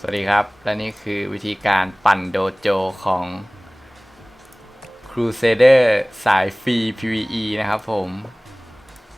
สวัสดีครับ และนี่คือวิธีการปั่นโดโจของ Crusader สายฟรี PVE นะครับผม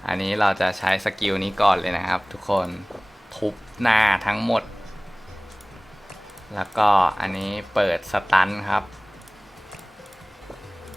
อันนี้เราจะใช้สกิลนี้ก่อนเลยนะครับทุกคนทุบหน้าทั้งหมด แล้วก็อันนี้เปิดสตันครับ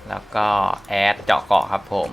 แล้วก็แอดเจาะเกาะครับผม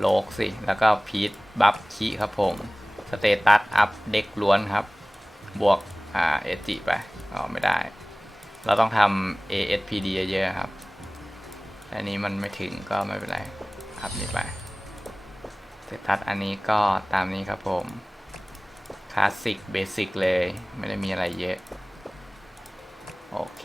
โลกสิ แล้วก็พีทบัฟคีครับผม สเตตัสอัพเด็กล้วนครับ บวกอ่าเอจิไปอ๋อไม่ได้ เราต้องทำ ASPD เยอะๆครับ อันนี้มันไม่ถึงก็ไม่เป็นไรอัพนี้ไปสเตตัสอันนี้ก็ตามนี้ครับผมคลาสสิกเบสิกเลยไม่ได้มีอะไรเยอะ โอเค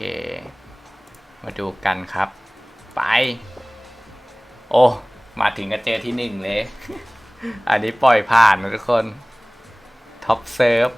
มาดูกันครับ ไป โอ้ มาถึงก็เจอที่หนึ่งเลย อันนี้ปล่อยผ่านนะทุกคน ท็อปเซิร์ฟ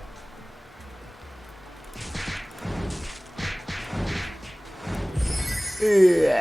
ออ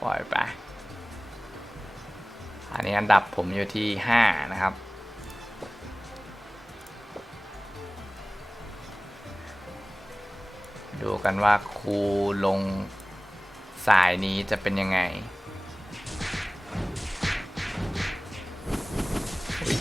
ปล่อยไป อันนี้อันดับผมอยู่ที่ห้านะครับ ดูกันว่าครูลงสายนี้จะเป็นยังไง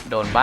โดนใบ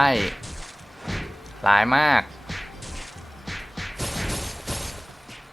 ร้ายมาก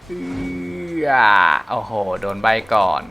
เอื้อโอ้โห โดนใบก่อน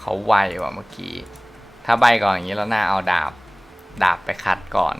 เขาไวว่ะเมื่อกี้ ถ้าใบก่อนอย่างนี้เราน่าเอาดาบ ดาบไปคัดก่อน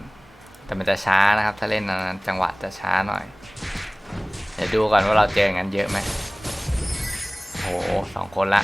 แต่มันจะช้านะครับ ถ้าเล่นนั้นจังหวะจะช้าหน่อย เดี๋ยวดูก่อนว่าเราเจออย่างนั้นเยอะไหมโอ้โหสองคนละ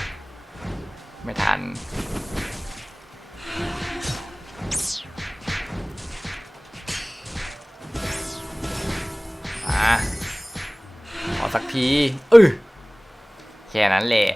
ไม่ทัน มาขอสักทีอือแค่นั้นแหละ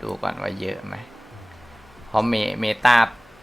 ดูก่อนว่าเยอะไหมเพราะเมเมตา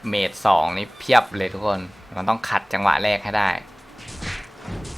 เมดสองนี่เพียบเลยทุกคน มันต้องขัดจังหวะแรกให้ได้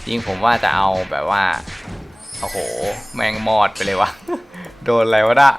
จริงผมว่าจะเอาแบบว่า โอ้โห แมงมอดไปเลยวะ โดนอะไรวะด่ะ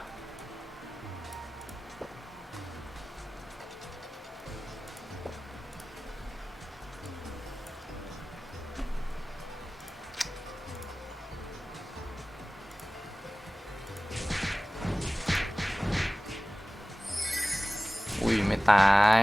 ตาย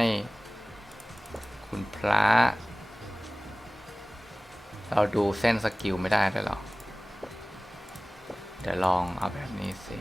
คุณพระ เราดูเส้นสกิลไม่ได้ด้วยหรอ เดี๋ยวลองเอาแบบนี้สิ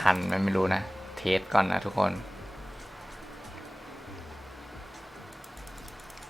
ทันไหมไม่รู้นะ เทสก่อนนะทุกคน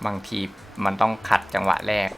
บางทีมันต้องขัดจังหวะแรก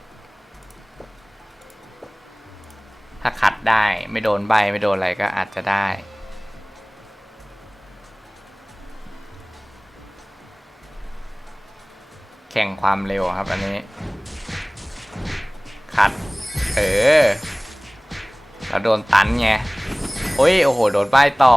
ถ้าขัดได้ไม่โดนใบไม่โดนอะไรก็อาจจะได้ แข่งความเร็วครับอันนี้ขัด เออเราโดนตันไงโอ้ย โอ้โห โดนป้ายต่อ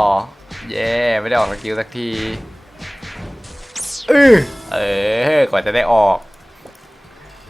เย่ไม่ได้ออกสกิลสักทีเออเออกว่าจะได้ออก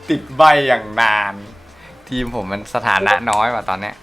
ติดใบอย่างนาน ทีมผมมันสถานะน้อยกว่าตอนเนี้ย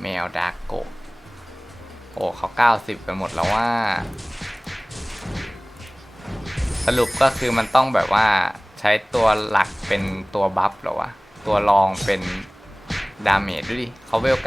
แมวดาร์กโกะโอ้เขาเก้าสิบกันหมดแล้วว่า สรุปก็คือมันต้องแบบว่าใช้ตัวหลักเป็นตัวบัฟหรอวะ ตัวรองเป็นดาเมจดูดิเขาเวล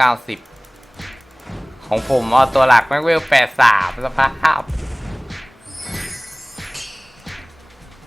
90ของผมเอาตัวหลักแม่งเวล83สภาพ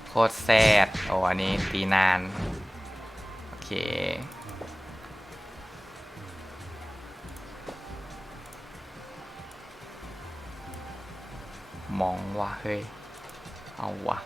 โคตรแซดโอ้อันนี้ตีนาน โอเคมองว่าเฮ้ย เอาวะ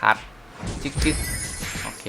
คัดจึ๊กจึ๊กโอเค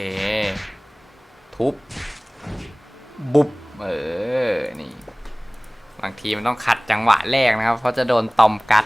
ทุบ บุบ เออ นี่ บางทีมันต้องขัดจังหวะแรกนะครับ เพราะจะโดนตอมกัด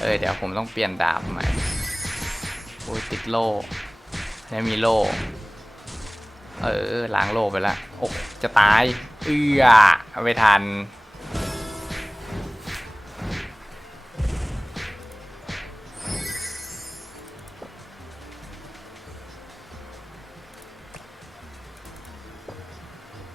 เออเดี๋ยวผมต้องเปลี่ยนดาบใหม่โอ้ยติดโล่ นี่มีโล่ เออล้างโล่ไปแล้วโอ้จะตาย เอื้อไม่ทัน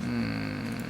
อืม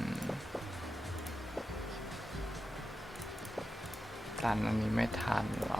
ตันอันนี้ไม่ทันหรอ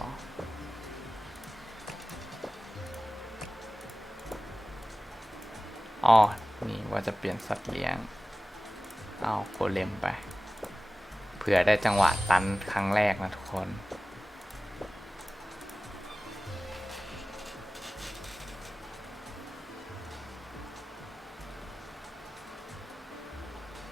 อ๋อ นี่ว่าจะเปลี่ยนสัตว์เลี้ยง เอาโกเลมไป เผื่อได้จังหวะตันครั้งแรกนะทุกคน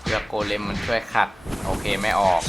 เพื่อโกเลมมันช่วยขัด โอเคไม่ออก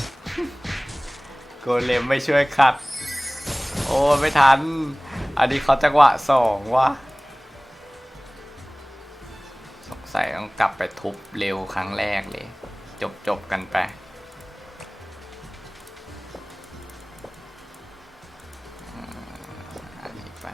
โกเลมไม่ช่วยขัด โอ้ไม่ทัน อันนี้เขาจังหวะสองวะ สงสัยต้องกลับไปทุบเร็วครั้งแรกเลย จบจบกันไปอืมอันนี้ไป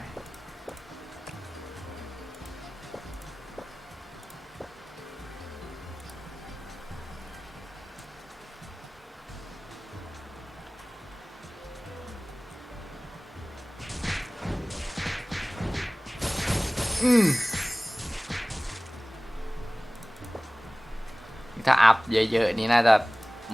ถ้าอัพเยอะๆนี่น่าจะ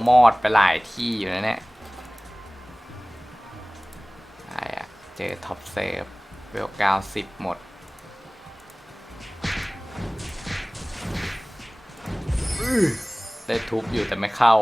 มอดไปหลายที่อยู่นะเนี่ยไอ้อะเจอท็อปเซฟเวลเก้าสิบหมดได้ทุบอยู่แต่ไม่เข้า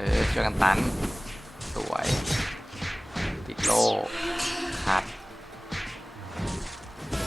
เออช่วยกันตัน สวย ติดโลขัด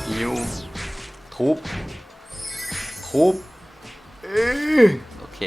ฮิวทุบ ทุบเออโอเค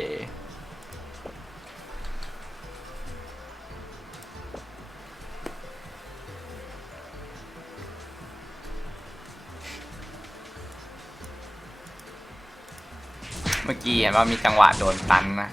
เมื่อกี้เห็นว่ามีจังหวะโดนตันนะ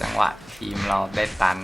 จังหวะทีมเราได้ตัน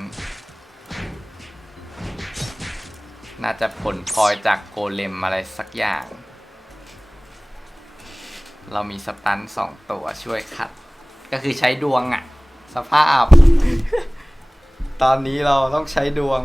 น่าจะผลพลอยจากโกเลมอะไรสักอย่าง เรามีสตันสองตัวช่วยขัด ก็คือใช้ดวงอะสภาพ ตอนนี้เราต้องใช้ดวง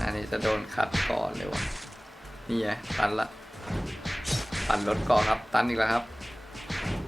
อันนี้จะโดนขัดก่อนเลยวะนี่ไงตันละปั่นรถก่อนครับ ตันอีกแล้วครับ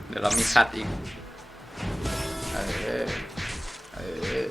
เดี๋ยวเรามีคัดอีก เออ เออ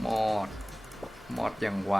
หมดหมดอย่างไว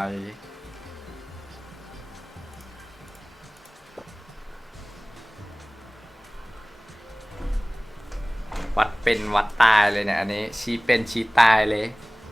วัดเป็นวัดตายเลยเนี่ยอันนี้ชี้เป็นชี้ตายเลย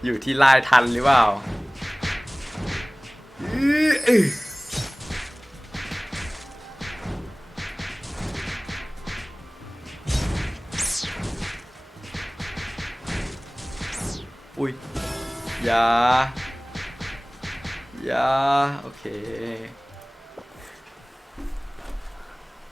อยู่ที่ลายทันหรือเปล่าอุ้ยอย่าอย่าโอเค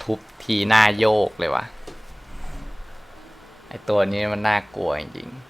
ทุบทีหน้าโยกเลยว่ะ ไอตัวนี้มันน่ากลัวจริงๆ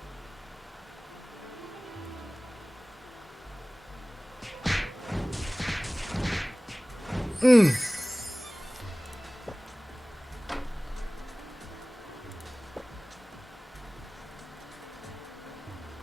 อืม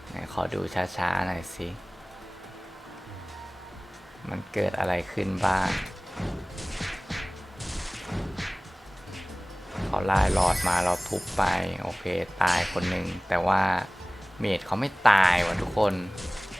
ไหนขอดูช้าๆหน่อยสิ มันเกิดอะไรขึ้นบ้าง เขาไล่หลอดมาเราทุบไป โอเค ตายคนหนึ่งแต่ว่าเมดเขาไม่ตายว่ะทุกคน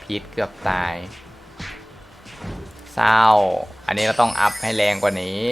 พีทเกือบตาย เศร้า อันนี้เราต้องอัพให้แรงกว่านี้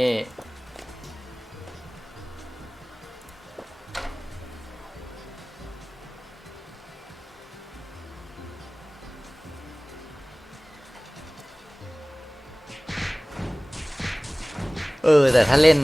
เออแต่ถ้าเล่น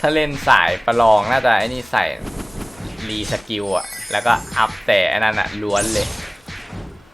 ถ้าเล่นสายประลองน่าจะไอ้นี่ใส่รีสกิลอะแล้วก็อัพแต่อันนั้นอะล้วนเลย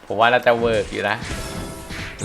ผมว่าเราจะเวิร์กอยู่นะ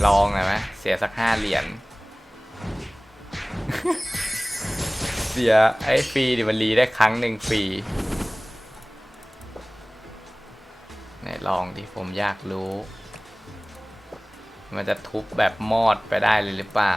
ลองน่อยไหมเสียสักห้าเหรียญ เสียไอ้ฟรีดิมันรีได้ครั้งหนึ่งฟรีไหนลองดิผมอยากรู้ มันจะทุบแบบมอดไปได้เลยหรือเปล่า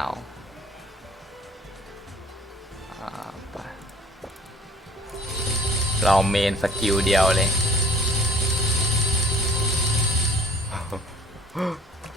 อ่าเมนสกิลเดียวเลย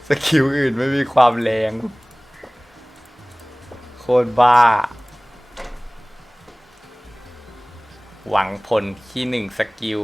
สกิลอื่นไม่มีความแรง โคตรบ้า หวังผลที่หนึ่งสกิล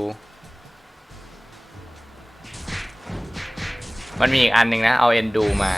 มันมีอีกอันหนึ่งนะ เอาเอนดูมา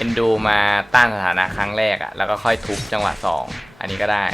อนดูมาต้านสถานะครั้งแรกอะแล้วก็ค่อยทุบจังหวะสองอันนี้ก็ได้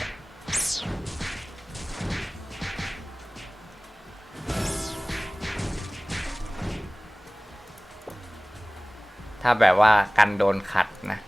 ถ้าแบบว่ากันโดนขัดนะ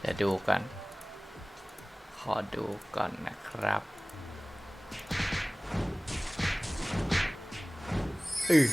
เดี๋ยวดูก่อนขอดูก่อนนะครับอือ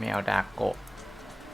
แมวดาโกะ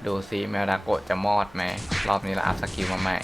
ดูซิแมวดาโกะจะมอดไหม รอบนี้เราอัพสกิลมาใหม่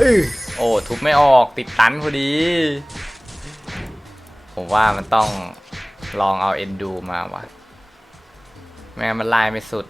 อือโอ้ทุบไม่ออกติดตันพอดี ผมว่ามันต้องลองเอาเอ็นดูมาวะแม้มันไล่ไม่สุด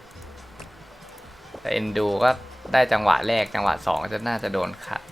แต่เอ็นดูก็ได้จังหวะแรกจังหวะสองก็จะน่าจะโดนขัด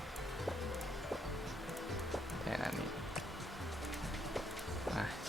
แค่นั้นนี่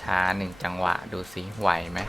ช้าหนึ่งจังหวะดูสิไหวไหม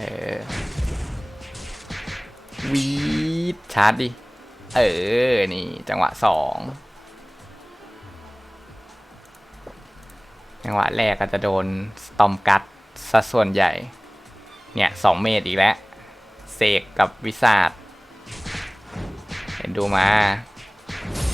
ออวีดชาร์จดิ เออ นี่ จังหวะสองจังหวะแรกก็จะโดนสตอมกัดซะส่วนใหญ่ เนี่ยสองเมตรอีกแล้ว เสกกับวิสาดเห็นดูมา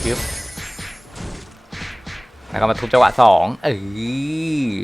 ยึบแล้วก็มาทุบจังหวะสองเอ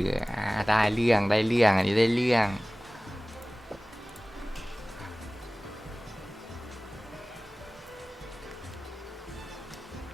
อได้เรื่องได้เรื่อง อันนี้ได้เรื่อง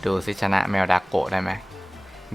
ดูสิชนะแมวดาโกะได้ไหม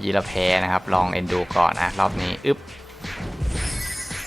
ยีเราแพ้นะครับ ลองเอ็นดูก่อนอะรอบนี้ อึ๊บ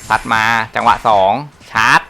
ซัดมาจังหวะสองชาร์จ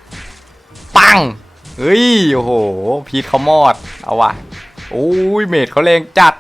ปัง เฮ้ย โอ้โห พีทเขามอด เอาวะโอ้ย เมดเขาแรงจัด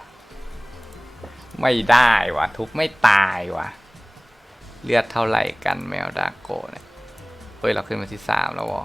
ไม่ได้วะทุบไม่ตายวะเลือดเท่าไหร่กันแมวดาโกะเนี่ยเฮ้ย เราขึ้นมาที่สามแล้ววะ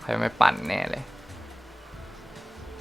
เขายังไม่ปั่นแน่เลย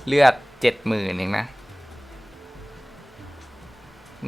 เลือดเจ็ดหมื่นเองนะ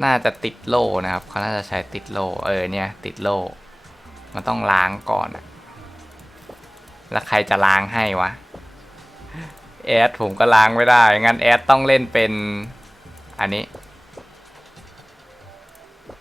น่าจะติดโล่นะครับเขาน่าจะใช้ติดโล่เออเนี่ย ติดโล่มันต้องล้างก่อนอะแล้วใครจะล้างให้วะแอดผมก็ล้างไม่ได้ งั้นแอดต้องเล่นเป็นอันนี้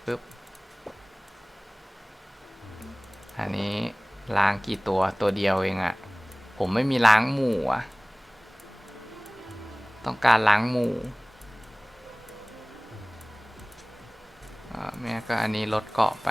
ปึ๊บอันนี้ล้างกี่ตัวตัวเดียวเองอะผมไม่มีล้างหมู่อะต้องการล้างหมู่ อ่า แม่ก็อันนี้ลดเกาะไป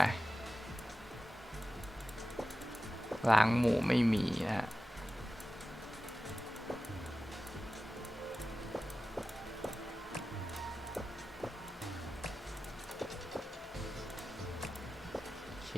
ล้างหมูไม่มีนะฮะโอเค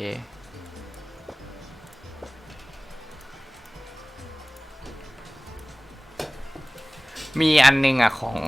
มีอันนึงอะของ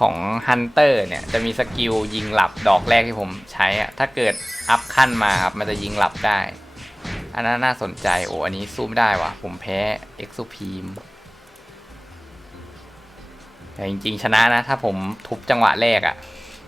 ของฮันเตอร์เนี่ยจะมีสกิลยิงหลับดอกแรกที่ผมใช้อะถ้าเกิดอัพขั้นมาครับมันจะยิงหลับได้ อันนั้นน่าสนใจโอ้อันนี้สู้ไม่ได้ว่ะ ผมแพ้เอ็กซ์พีมแต่จริงๆ ชนะนะ ถ้าผมทุบจังหวะแรกอะ่ะ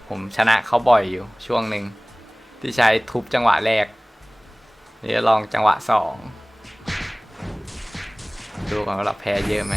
ผมชนะเขาบ่อยอยู่ช่วงหนึ่งที่ใช้ทุบจังหวะแรกเดี๋ยวลองจังหวะสองดูก่อนว่าเราแพ้เยอะไหม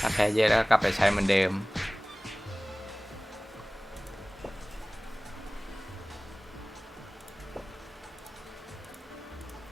ถ้าแพ้เยอะแล้วก็กลับไปใช้เหมือนเดิม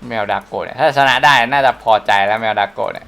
แมวดาโกะเนี่ยถ้าชนะได้น่าจะพอใจแล้วแมวดาโกะเนี่ย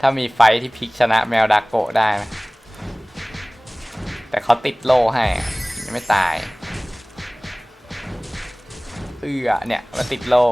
ถ้ามีไฟที่พลิกชนะแมวดาโกะได้นะแต่เขาติดโล่ให้ยังไม่ตายเอือเนี่ยมาติดโล่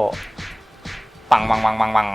ปังปังปังปังปัง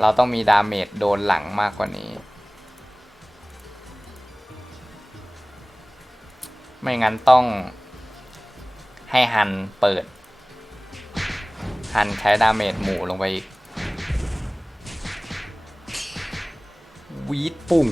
เราต้องมีดาเมจโดนหลังมากกว่านี้ ไม่งั้นต้องให้ฮันเปิด ฮันใช้ดาเมจหมู่ลงไปอีกวีดปุ่ง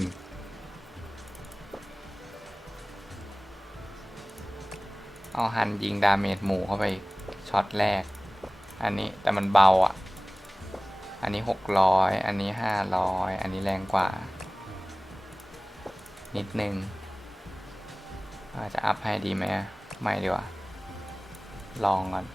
เอาฮันยิงดาเมจหมู่เข้าไปช็อตแรก อันนี้แต่มันเบาอะ อันนี้หกร้อยอันนี้ห้าร้อยอันนี้แรงกว่า นิดนึงอาจจะอัพให้ดีไหมไม่ดีกว่า ลองก่อน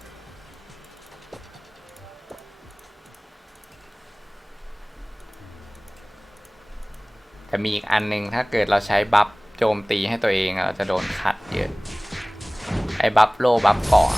แต่มีอีกอันหนึงถ้าเกิดเราใช้บัฟโจมตีให้ตัวเองเราจะโดนคัดเยอะ ไอ้บัฟโลบัฟเกาะ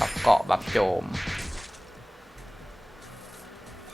บัฟเกาะบัฟโจม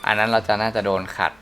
อันนั้นเราจะน่าจะโดนขัด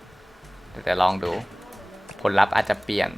แต่ลองดู ผลลัพธ์อาจจะเปลี่ยน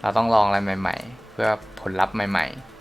เราต้องลองอะไรใหม่ ๆ เพื่อผลลัพธ์ใหม่ ๆ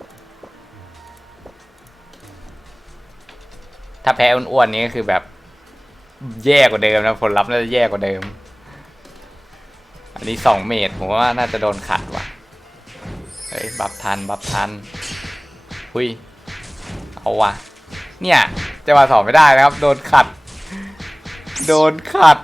ถ้าแพ้อ้วนๆนี้ก็คือแบบแย่กว่าเดิมนะผลลัพธ์น่าจะแย่กว่าเดิม อันนี้สองเมตรผมว่าน่าจะโดนขัดว่ะ เฮ้ย บัฟทัน บัฟทัน หุย เอาว่ะเนี่ยจะมาสอบไม่ได้นะครับ โดนขัด โดนขัด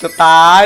จะตาย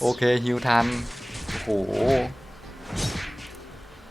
โอเคฮิวทัน โอ้โห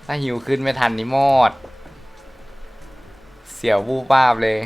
ถ้าฮิวขึ้นไม่ทันนี่มอด เสียววูบวาบเลย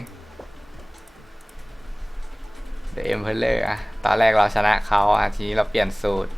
เอ็มเพลเลอร์อะตอนแรกเราชนะเขาอะทีนี้เราเปลี่ยนสูตร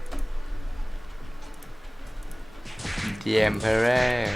เดียมเพลเลอร์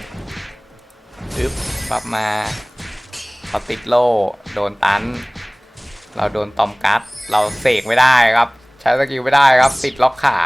อึ๊บปรับมาเขาติดโล่ โดนตัน เราโดนตอมกัด เราเสกไม่ได้ครับ ใช้สกิลไม่ได้ครับ ติดล็อกขา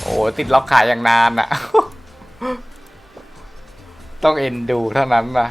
โอ้ติดล็อกขาอย่างนานอะต้องเอ็นดูเท่านั้นนะ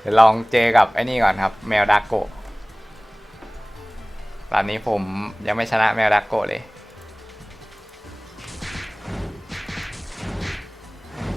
เดี๋ยวลองเจกับไอ้นี่ก่อนครับ แมวดาโกะ ตอนนี้ผมยังไม่ชนะแมวดาโกเลย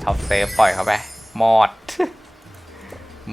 ท็อปเซฟปล่อยเขาไป มอด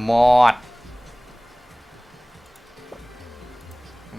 มอด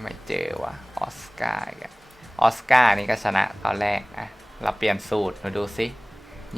ไม่เจอวะออสการ์อีกอะออสการ์นี่ก็ชนะตอนแรกอะเราเปลี่ยนสูตรมาดูสิ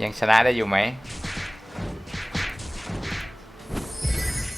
ยังชนะได้อยู่ไหม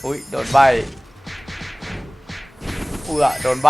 อุ้ยโดนใบเอื้อโดนใบ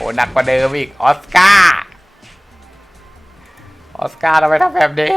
โอ้หนักกว่าเดิมอีก ออสการ์ ออสการ์ทำไมทำแบบนี้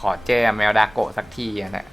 ขอเจอแมวดาโกะสักทีอะนะ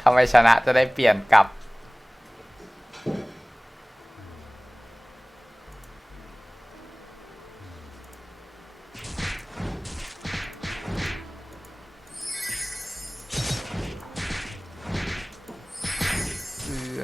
ถ้าไม่ชนะจะได้เปลี่ยนกลับ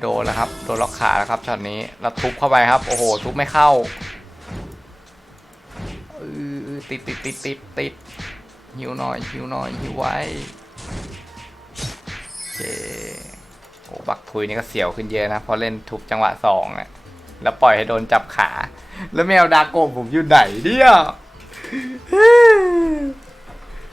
โดนแล้วครับ โดนล็อกขาแล้วครับช็อตนี้เราทุบเข้าไปครับ โอ้โห ทุบไม่เข้าออติดติดติดติดติดหิวหน่อยหิวหน่อยหิวไว้โอเคโอ้บักทุยนี่ก็เสียวขึ้นเยอะนะเพราะเล่นทุบจังหวะสองอะแล้วปล่อยให้โดนจับขา แล้วแมวดาโกะผมอยู่ไหนเนี่ย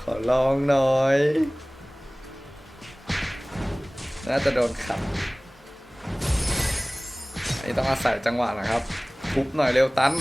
ขอลองหน่อย น่าจะโดนขัด อันนี้ต้องอาศัยจังหวะนะครับ ทุบหน่อยเร็วตัน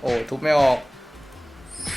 โอ้ทุบไม่ออก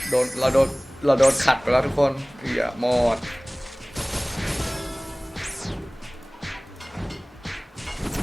โดนเราโดนเราโดนขัดไปแล้วทุกคนเอือหมด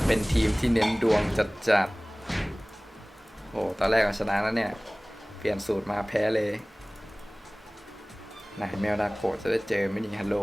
เป็นทีมที่เน้นดวงจัดจัดๆ โอ้ตอนแรกก็ชนะแล้วเนี่ย เปลี่ยนสูตรมาแพ้เลย ไหนแมวดาโกจะได้เจอไหมนี่ฮัลโหล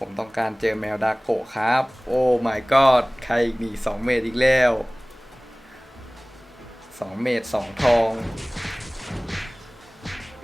ผมต้องการเจอแมวดาโกะครับ โอ้ my god ใครอีกนี่สองเมตรอีกแล้วสองเมตรสองทอง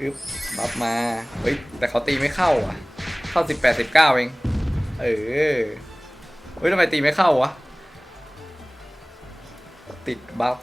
อึ๊บบัฟมา เฮ้ย แต่เขาตีไม่เข้าอะ เข้าสิบแปดสิบเก้าเอง เออ เฮ้ยทำไมตีไม่เข้าวะ ติดบัฟ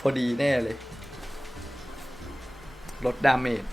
พอดีแน่เลย ลดดาเมจ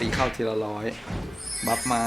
ตีเข้าทีละร้อยบัฟมา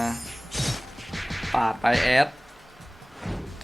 ปาดไปแอด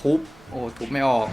ทุบ โอ้ทุบไม่ออก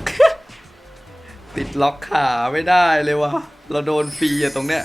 ติดล็อกขาไม่ได้เลยวะเราโดนฟรีอะตรงเนี้ย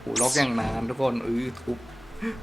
โอ้ล็อกอย่างนานทุกคนเออทุบ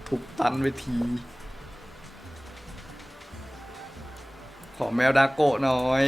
ทุบตันไปที ขอแมวดาโกะหน่อย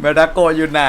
แมวดาโกะอยู่ไหน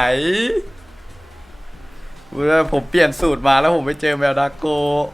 เมื่อผมเปลี่ยนสูตรมาแล้วผมไปเจอแมวดาโกะ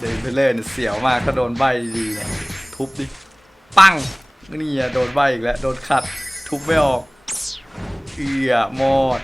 เดินไปเล่นเสียวมากถ้าโดนใบดีเนี่ยทุบดิ ปังนี่อะโดนใบอีกแล้ว โดนขัด ทุบไม่ออกเอือหมด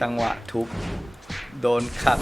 จังหวะทุบ โดนขัด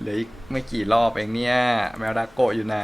เหลืออีกไม่กี่รอบเองเนี่ย แมวดาโกะอยู่ไหน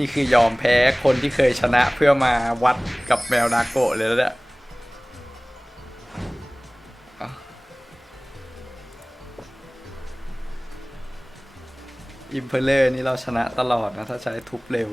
นี่คือยอมแพ้คนที่เคยชนะเพื่อมาวัดกับแมวดาโกะเลยแล้วเนี่ยอิมเพลเลอร์นี่เราชนะตลอดนะ ถ้าใช้ทุบเร็ว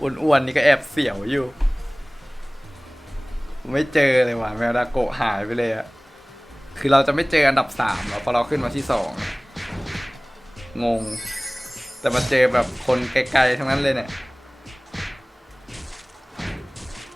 อ้วนๆนี่ก็แอบเสียวอยู่ ไม่เจอเลยว่ะแมวดาโกหายไปเลยอะคือเราจะไม่เจออันดับสามแล้วพอเราขึ้นมาที่สองงง แต่มาเจอแบบคนไกลๆทั้งนั้นเลยเนี่ย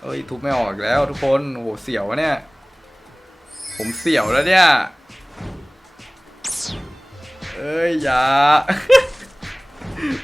เอ้ยทุบไม่ออกแล้วทุกคนโอ้โหเสียวเนี่ย ผมเสียวแล้วเนี่ย เอ้ยอย่า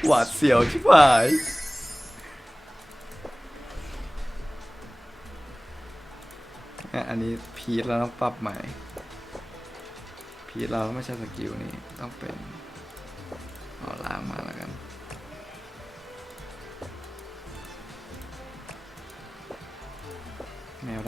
หวาดเสียวชิบหายอันนี้พีทเราต้องปรับใหม่ พีทเราไม่ใช่สกิลนี้ต้องเป็น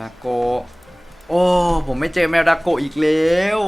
าโก โอ้ ผมไม่เจอแมวดาโกอีกแล้ว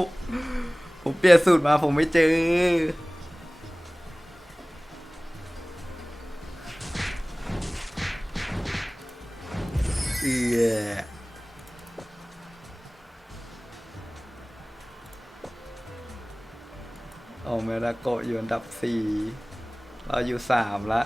ผมเปลี่ยนสูตรมาผมไม่เจอ เอือโอเมราโกะอยู่อันดับสี่เราอยู่สามละ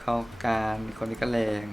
เข้าการคนนี้ก็แรง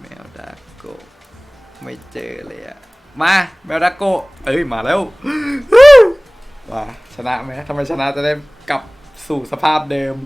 แมวดาโกไม่เจอเลยอะมาแมวดาโกเอ้ยมาแล้วว้าชนะไหมทำไมชนะจะได้กลับสู่สภาพเดิม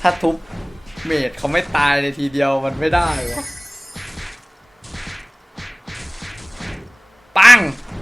ถ้าทุบเมดเขาไม่ตายเลยทีเดียวมันไม่ได้วะปัง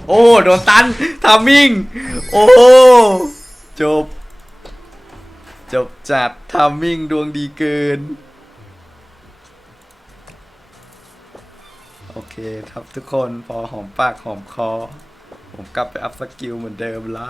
โอ้ โดนตันทามิง โอ้จบ จบจัดทามิงดวงดีเกิน โอเคครับทุกคนพอหอมปากหอมคอ ผมกลับไปอัพสกิลเหมือนเดิมละ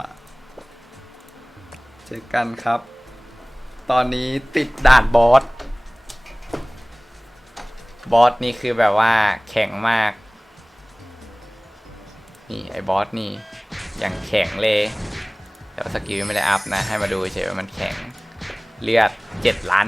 เจอกันครับ ตอนนี้ติดด่านบอส บอสนี่คือแบบว่าแข็งมาก นี่ไอ้บอสนี่อย่างแข็งเลยแต่ว่าสกิลไม่ได้อัพนะ ให้มาดูเฉยว่ามันแข็ง เลือด7ล้าน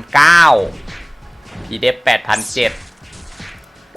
9พีเดฟ8,007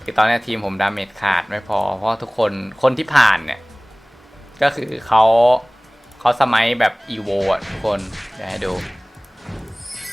คือตอนนี้ทีมผมดาเมจขาดไม่พอ เพราะทุกคนคนที่ผ่านเนี่ย ก็คือเขาเขาสมัยแบบอีโวอะทุกคนเดี๋ยวให้ดู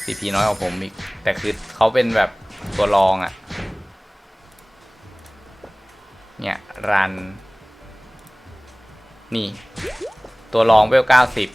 CP น้อยกว่าผมอีก แต่คือเขาเป็นแบบตัวรองอะ เนี่ย รัน นี่ ตัวรองเวลเก้าสิบ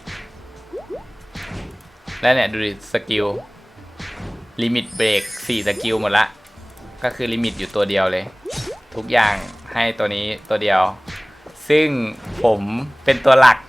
และเนี่ย ดูดิสกิลลิมิตเบรกสี่สกิลหมดละ ก็คือลิมิตอยู่ตัวเดียวเลย ทุกอย่างให้ตัวนี้ตัวเดียว ซึ่งผมเป็นตัวหลัก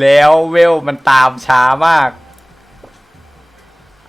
แล้วเวลมันตามช้ามาก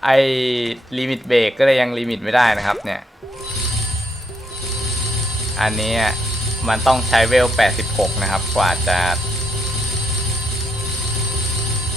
ไอลิมิตเบรกก็เลยยังลิมิตไม่ได้นะครับเนี่ย อันนี้มันต้องใช้เวล 86 นะครับ กว่าจะ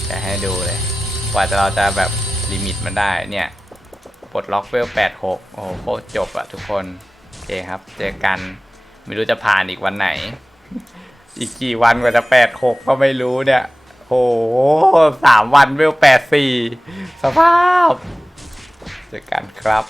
จะให้ดูเลย กว่าจะเราจะแบบลิมิตมันได้เนี่ย ดล็อกเวล86 โอ้โหโคตรจบอะทุกคนโอเคครับ เจอกัน ไม่รู้จะผ่านอีกวันไหน อีกกี่วันกว่าจะ 86 ก็ไม่รู้เนี่ย โอ้โหสามวันเวล84 สภาพ เจอกันครับ